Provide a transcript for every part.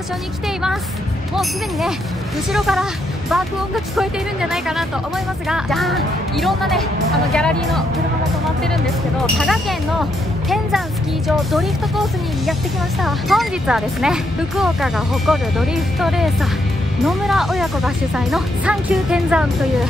場所に来ています。もうすでにね後ろから爆音が聞こえているんじゃないかなと思いますがじゃーんいろんなねあのギャラリーの車が止まってるんですけど佐賀県の天山スキー場ドリフトコースにやってきました。本日はですね福岡が誇るドリフトレーサー野村親子が主催のサンキュー天山という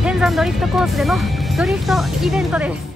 天山ドリフトコースでのドリフトイベントです。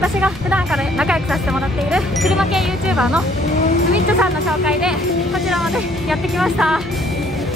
私が普段から仲良くさせてもらっている車系 YouTuber のスミッチョさんの紹介でこちらまでやってきました。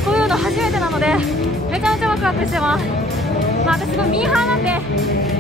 こういうの初めてなのでめちゃめちゃワクワクしてます。まあ私すごいミーハーなんで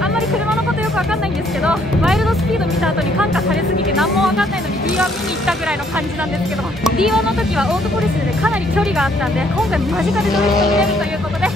あんまり車のことよくわかんないんですけどワイルドスピード見た後に感化されすぎて何もわかんないのに D1 見に行ったぐらいの感じなんですけど D1 の時はオートポリスでかなり距離があったんで今回間近でドリフト見れるということで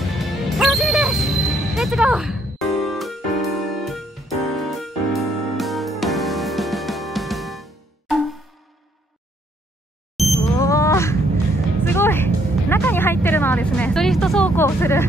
楽しみです！レッツゴーですねドリフト走行をする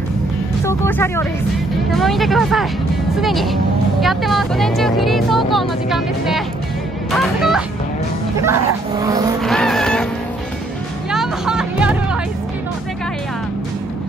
走行車両です。でも見てください。すでにやってます。午前中フリー走行の時間ですね。あすごい。すごい。やばいやるわイスキの世界や。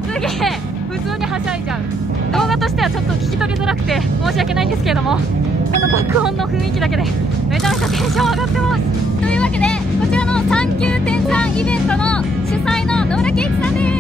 すげえ普通にはしゃいじゃう。動画としてはちょっと聞き取りづらくて申し訳ないんですけれどもこの爆音の雰囲気だけでめちゃめちゃテンション上がってます。というわけでこちらの産休天山イベントの主催の野村圭一さんです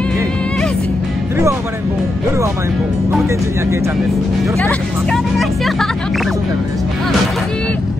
昼は暴れん坊夜は甘えん坊ノブケンジュニアケイちゃんです。よろしくお願いします。願いします自己紹介お願いします。あ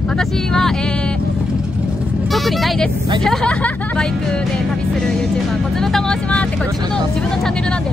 私私は、えー、特にないですバイクで旅する YouTuber 小鶴と申しますってこれ自分の自分のチャンネルなんでえ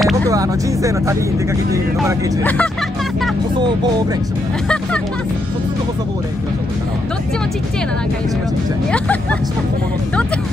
ー、僕はあの人生の旅に出かけている野村圭一です 細棒ブレイクしてもらい。ます細棒と細棒で。いきましょうこれからはどっちもちっちゃいななんかいろいろ。ちっちゃいいや私も小物どっちも。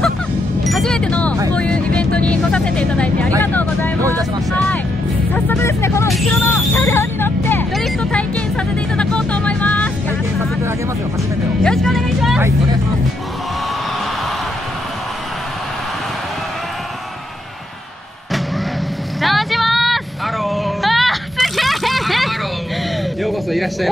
初めてのこういうイベントに来させていただいてありがとうございます、はいどういたしまして。はい。早速ですねこの後ろの車両に乗ってドリフト体験させていただこうと思います。体験させてあげますよ。初めての。よろしくお願いします、はいお願いしますらっしゃい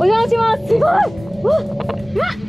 お邪魔します。すごい。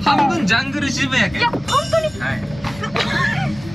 半分ジャングル渋谷けいや本当に。はい。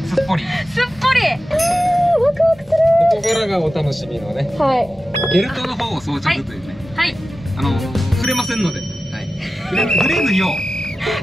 すっぽり。すっぽり。えー、ワクワクすここからがお楽しみのね。るはい。ベルトの方を装着というね、はい。あの触れませんので、はい、触れ触れぬよ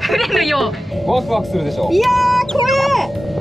触れるよう。ワクワクするでしょいやー怖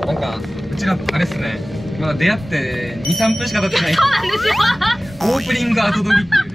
え。なんかうちらあれっすね。まだ出会って23分しか経ってない。そうなんですよ。オープニング後撮りっていう。ね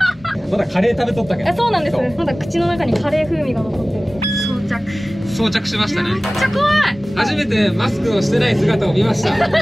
まだカレー食べとったけど。あそうなんですまだ口の中にカレー風味が残ってる。装着。装着しましたね。めっちゃ怖い。初めてマスクをしてない姿を見ました。撮れ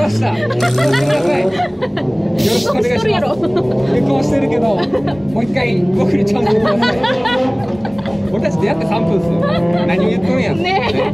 ましたよろしくお願いししとるやろます。結婚してるけどもう一回僕にちゃんとください。俺たち出会って3分っすよ。何を言っとるんや。ねえ。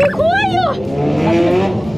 え怖いよ。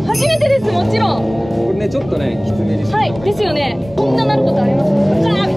初めてですもちろん。これねちょっとねきつめにしてはいですよね。こんななることありますガーみたいなさ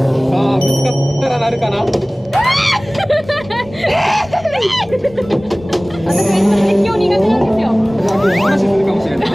あぶつかったらなるかな？私めっちゃ絶叫苦手なんですよ。話するかもしれない。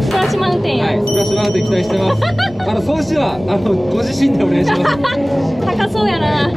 スプラッシュマウンテンや、はいスプラッシュマウンテン期待してます。あの総詞はあのご自身でお願いします。高そうやな。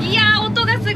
いやー音がすごい。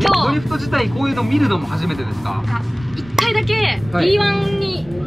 今日フト自体こういうの見るのも初めてですか？あ一回だけ。はい。D1 に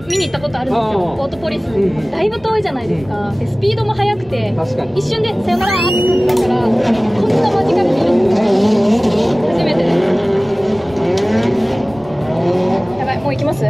見に行ったことあるんですよ。あー。トポリス、んうん。だいぶ遠いじゃないですか、でスピードも速くて一瞬でさよならって感じだからこんな間近で見るって初めてで。すやばいもう行きます？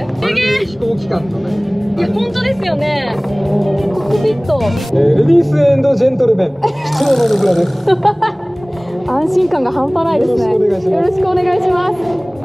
飛行機関のねい。や本当ですよね。コックピット。えーレディースエンドジェントルメン。貴重の僕らです。安心感が半端ないですね。よろしくお願いします。よろしくお願いします。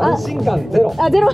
安心感ゼロ。あゼロ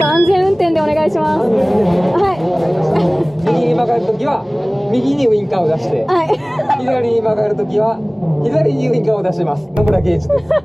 安全運転でお願いします。は右に曲がるときは右にウインカーを出していはい左に曲がるときは左にウインカーを出します野村圭一です。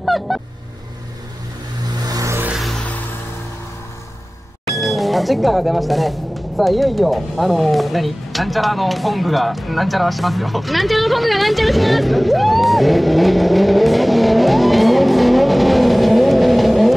あチェッカーが出ましたね。さあいよいよあのー、何？なんちゃらのコングがなんちゃらしますよ。なんちゃらのコングがなんちゃらしま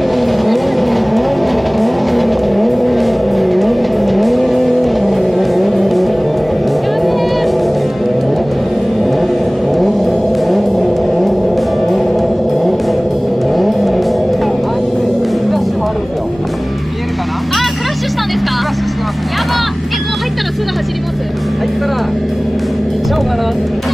す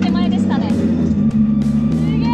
手前でしたね。すげえ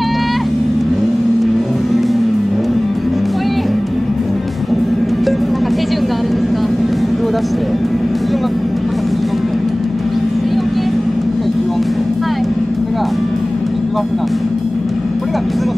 こいなんか手順があるんですか？水を出して。水温なんか水水水はい。これが水これが水の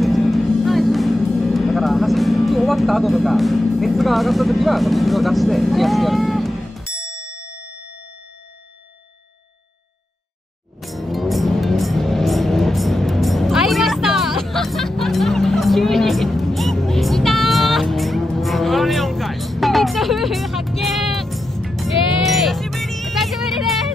だから走り終わった後とか熱が上がった時は水を出して冷やしてやる、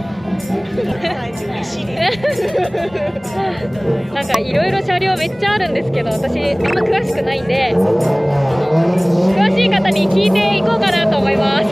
なんかいろいろ車両めっちゃあるんですけど私あんま詳しくないんで詳しい方に聞いていこうかなと思います。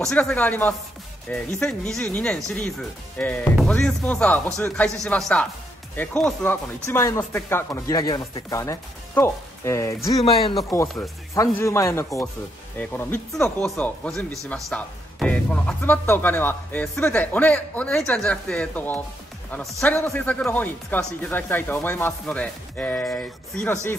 お知らせがあります、えー2022年シリーズ、えー個人スポンサー募集開始しました、えコースはこの1万円のステッカーこのギラギラのステッカーね。と、えー10万円のコース30万円のコース、えーこの3つのコースをご準備しました、えーこの集まったお金は、えー、全てお,、ね、お姉ちゃんじゃなくて、えー、とあの車両の製作の方に使わせていただきたいと思いますので、えー次のシー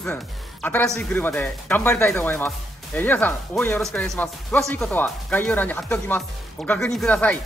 ズン新しい車で頑張りたいと思います。えー皆さん応援よろしくお願いします。詳しいことは概要欄に貼っておきます。ご確認ください。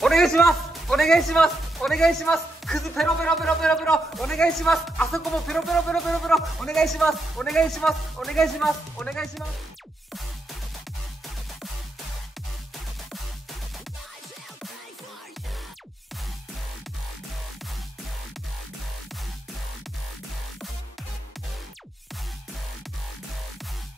お願いします。お願いします。お願いします。クズペロペロペロペロペロ。お願いします。あそこもペロペロペロペロペロ。お願いします。お願いします。お願いします。お願いします。